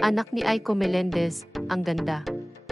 anak ni Aiko Melendez, ang ganda.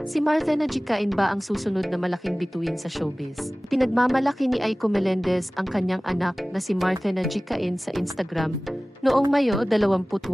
Si Martha Najikain ba ang susunod na malaking bituin sa showbiz? Pinagmamalaki ni Aiko Melendez ang kanyang anak na si Martha Najikain sa Instagram noong Mayo 28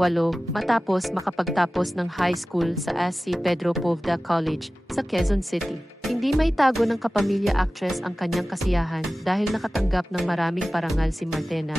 matapos makapagtapos ng high school sa SC Pedro Povda College sa Quezon City. Hindi may tago ng kapamilya actress ang kanyang kasiyahan dahil nakatanggap ng maraming parangal si Martena,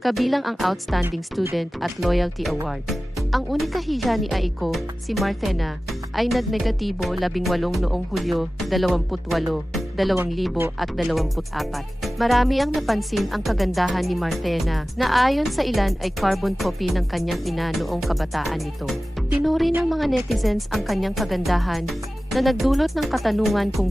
kabilang ang Outstanding Student at Loyalty Award. Ang unika hiya ni Aiko, si Martena, ay nagnegatibo 18 noong Hulyo 28, 2024. Marami ang napansin ang kagandahan ni Martena na ayon sa ilan ay carbon copy ng kanyang ina noong kabataan nito. Tinuri ng mga netizens ang kanyang kagandahan na nagdulot ng katanungan kung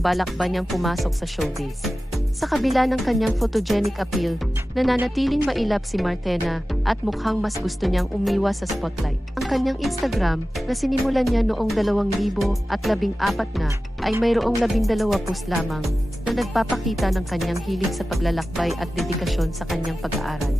balak ba niyang pumasok sa showbiz. Sa kabila ng kanyang photogenic appeal, nananatiling mailap si Martena at mukhang mas gusto niyang umiwas sa spotlight. Ang kanyang Instagram na sinimulan niya noong 2014 na ay mayroong 12 post lamang na nagpapakita ng kanyang hilig sa paglalakbay at dedikasyon sa kanyang pag-aaral.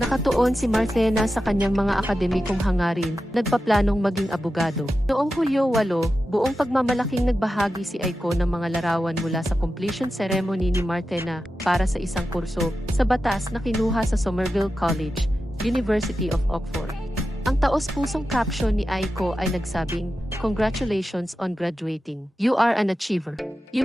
Nakatuon si Martena sa kanyang mga akademikong hangarin, nagpaplanong maging abogado. Noong Hulyo 8, buong pagmamalaking nagbahagi si Aiko ng mga larawan mula sa completion ceremony ni Martena para sa isang kurso sa batas na kinuha sa Somerville College, University of Oxford. Ang taos-pusong caption ni Aiko ay nagsabing, Congratulations on graduating. You are an achiever. You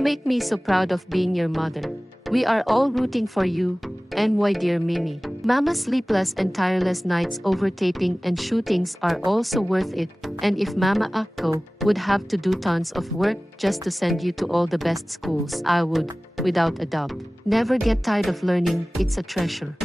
make me so proud of being your mother. We are all rooting for you, and dear Mimi. Mama's sleepless and tireless nights over taping and shootings are also worth it, and if Mama Akko would have to do tons of work just to send you to all the best schools, I would, without a doubt. Never get tired of learning, it's a treasure.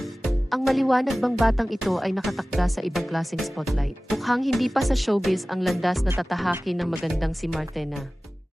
Ang maliwanag bang batang ito ay nakatakda sa ibang klaseng spotlight. Mukhang hindi pa sa showbiz ang landas na tatahakin ng magandang si Martena.